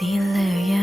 是泪。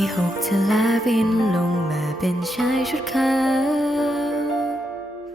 ที่หกจะลาบินลงมาเป็นชายชุดขาว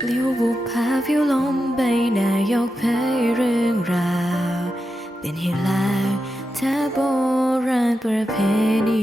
เลี้ยวบุกพาผิวลมใบหน้ายกเผยเรื่องราว เป็นเหตุลางถ้าโบราณประเพณี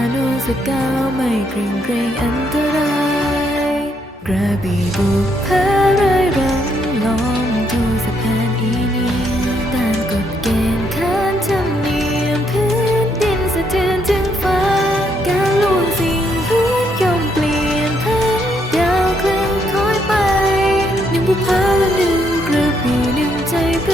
านูสก้าวไม่เกรงเกรงอันตราย กระบี่บุกเพ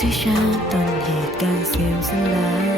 ที่ชาต้นเหตุการเสื่อมสลาย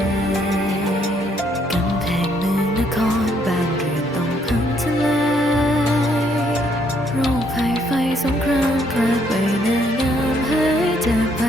กำแพงเมืองนครบ้านเรือนต้องพังทลายโรคภัยไฟสงครามพระใบหน้างามหายจากไป